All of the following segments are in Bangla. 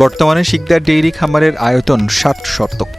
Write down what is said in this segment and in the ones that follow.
বর্তমানে শিকদার ডেইরি খামারের আয়তন ষাট শতক।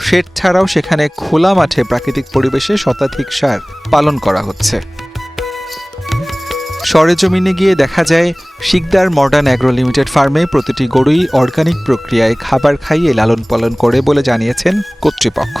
শেড ছাড়াও সেখানে খোলা মাঠে প্রাকৃতিক পরিবেশে শতাধিক সার পালন করা হচ্ছে। সরেজমিনে গিয়ে দেখা যায়, শিকদার মডার্ন অ্যাগ্রো লিমিটেড ফার্মে প্রতিটি গরুই অর্গানিক প্রক্রিয়ায় খাবার খাইয়ে লালন পালন করে বলে জানিয়েছেন কর্তৃপক্ষ।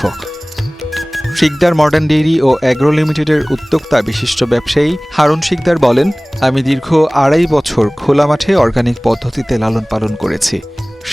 শিকদার মডার্ন ডেইরি ও অ্যাগ্রো লিমিটেডের উদ্যোক্তা বিশিষ্ট ব্যবসায়ী হারুন শিকদার বলেন, আমি দীর্ঘ আড়াই বছর খোলা মাঠে অর্গানিক পদ্ধতিতে লালন পালন করেছি।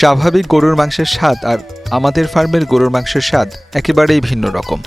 স্বাভাবিক গরুর মাংসের স্বাদ আর আমাদের ফার্মের গরুর মাংসের স্বাদ একেবারেই ভিন্ন রকম।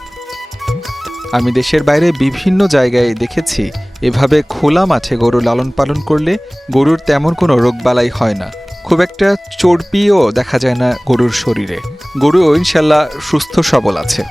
আমি দেশের বাইরে বিভিন্ন জায়গায় দেখেছি, এভাবে খোলা মাঠে গরু লালন পালন করলে গরুর তেমন কোনো রোগবালাই হয় না। খুব একটা চর্বিও দেখা যায় না গরুর শরীরে। গরুও ইনশাল্লাহ সুস্থ সবল আছে।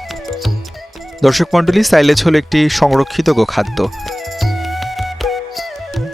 দর্শক মণ্ডলী সাইলেজ হলো একটি সংরক্ষিত গোখাদ্য।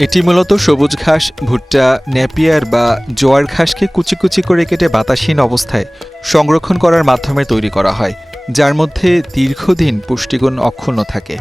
এটি মূলত সবুজ ঘাস, ভুট্টা, নেপিয়ার বা জোয়ার ঘাসকে কুচি কুচি করে কেটে বাতাসহীন অবস্থায় সংরক্ষণ করার মাধ্যমে তৈরি করা হয়, যার মধ্যে দীর্ঘদিন পুষ্টিগুণ অক্ষুণ্ণ থাকে।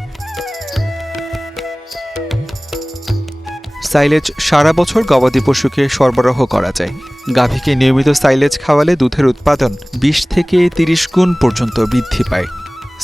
সাইলেজ সারা বছর গবাদি পশুকে সরবরাহ করা যায়। গাভীকে নিয়মিত সাইলেজ খাওয়ালে দুধের উৎপাদন বিশ থেকে তিরিশ গুণ পর্যন্ত বৃদ্ধি পায়।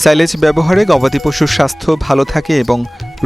সাইলেজ ব্যবহারে গবাদি পশুর স্বাস্থ্য ভালো থাকে এবং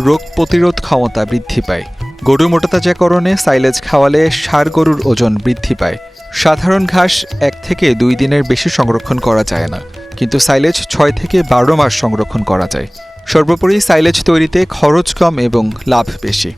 রোগ প্রতিরোধ ক্ষমতা বৃদ্ধি পায়। গরু মোটাতাজাকরণে সাইলেজ খাওয়ালে সার গরুর ওজন বৃদ্ধি পায়। সাধারণ ঘাস এক থেকে দুই দিনের বেশি সংরক্ষণ করা যায় না, কিন্তু সাইলেজ ছয় থেকে বারো মাস সংরক্ষণ করা যায়। সর্বোপরি সাইলেজ তৈরিতে খরচ কম এবং লাভ বেশি।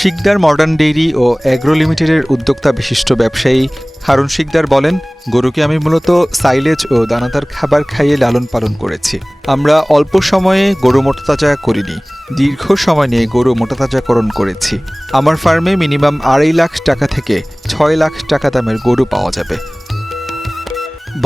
শিকদার মডার্ন ডেইরি ও অ্যাগ্রো লিমিটেডের উদ্যোক্তা বিশিষ্ট ব্যবসায়ী হারুন শিকদার বলেন, গরুকে আমি মূলত সাইলেজ ও দানাদার খাবার খাইয়ে লালন পালন করেছি। আমরা অল্প সময়ে গরু মোটাতাজা করিনি। দীর্ঘ সময় নিয়ে গরু মোটাতাজাকরণ করেছি। আমার ফার্মে মিনিমাম আড়াই লাখ টাকা থেকে ছয় লাখ টাকা দামের গরু পাওয়া যাবে।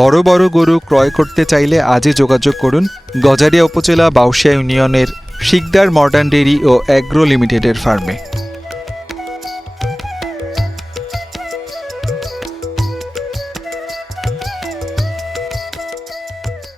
বড় বড় গরু ক্রয় করতে চাইলে আজই যোগাযোগ করুন গজারিয়া উপজেলা বাউসিয়া ইউনিয়নের শিকদার মডার্ন ডেইরি ও অ্যাগ্রো লিমিটেডের ফার্মে।